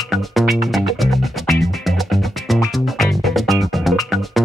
Thank you.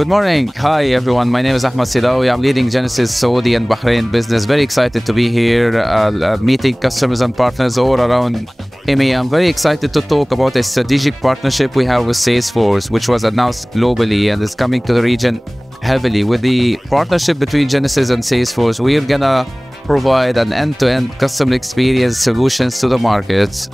Good morning. Hi, everyone. My name is Ahmad Sidawi. I'm leading Genesys Saudi and Bahrain business. Very excited to be here, uh, uh, meeting customers and partners all around EMEA. I'm very excited to talk about a strategic partnership we have with Salesforce, which was announced globally and is coming to the region heavily. With the partnership between Genesys and Salesforce, we're gonna provide an end-to-end customer experience solutions to the markets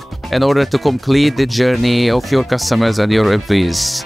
in order to complete the journey of your customers and your employees.